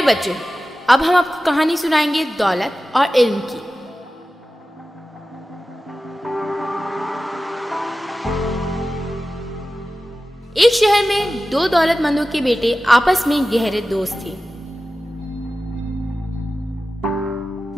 प्यारे बच्चों, अब हम आपको कहानी सुनाएँगे दौलत और इल्म की। एक शहर में दो दौलतमंदों के बेटे आपस में गहरे दोस्त थे।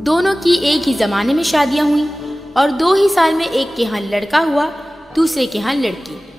दोनों की एक ही जमाने में शादियाँ हुई और दो ही साल में एक के यहाँ लड़का हुआ, दूसरे के यहाँ लड़की।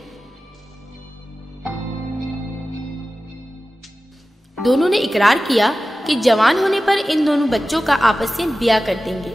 दोनों ने इकरार किया कि जवान होने पर इन दोनों बच्चों का आपस में ब्याह कर देंगे।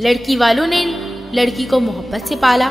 लड़की वालों ने लड़की को मोहब्बत से पाला।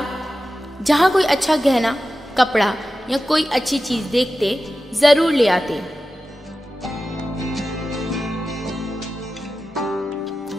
जहाँ कोई अच्छा गहना, कपड़ा या कोई अच्छी चीज़ देखते, ज़रूर ले आते।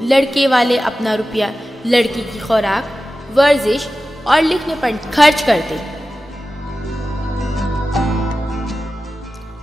लड़के वाले अपना रुपया लड़की की खुराक, वर्जिश और लिखने पर खर्च करते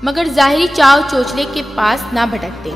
मगर जाहिरी चाव चोचले के पास ना भटकते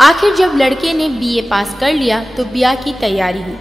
आखिर जब लड़के ने बीए पास कर लिया तो ब्याह की तैयारी हुई।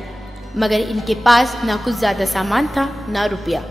मगर इनके पास ना कुछ ज़्यादा सामान था, ना रुपया।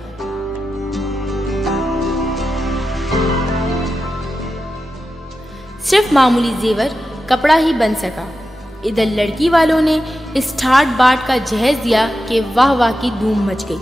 सिर्फ़ मामूली जेवर, कपड़ा ही बन सका। इधर लड़की वालों ने इस ठाट बाट का जहेज दिया कि वाह वाह की धूम मच गई।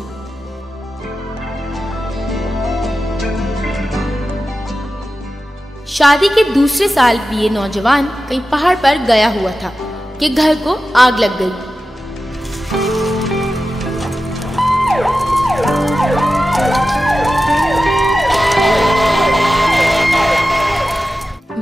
शादी के दूसरे साल भी ये नौजवान कहीं पहाड़ पर गया हुआ था कि घर को आग लग गई।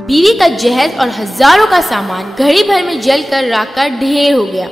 बीवी का जहेज और हज़ारों का सामान घड़ी भर में जलकर राख का ढेर हो गया।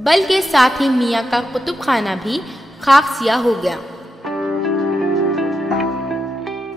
बल्कि साथ ही मियाँ का कुतुब खाना भी खाक सिया हो गया।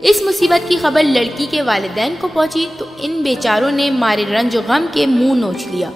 इस मुसीबत की खबर लड़की के वालिदैन को पहुँची तो इन बेचारों ने मारे रंज गम के मुँह नोच लिया।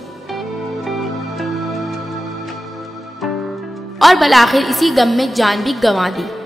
और बलाखिर इसी गम में जान भी गंवा दी।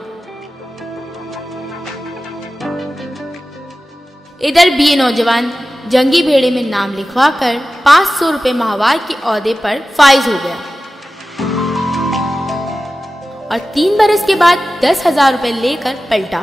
इधर भी नौजवान जंगी भेड़े में नाम लिखवा कर पाँच सौ रुपए माहवार के औहदे पर फाइज हो गया। और तीन बरस के बाद दस हज़ार रुपए लेकर पलटा।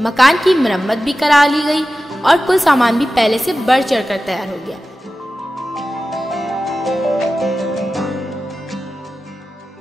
मकान की मरम्मत भी करा ली गई और कुल सामान भी पहले से बढ़ चढ़कर तैयार हो गया।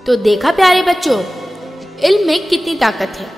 तो देखा प्यारे बच्चों, इल्म में कितनी ताकत है।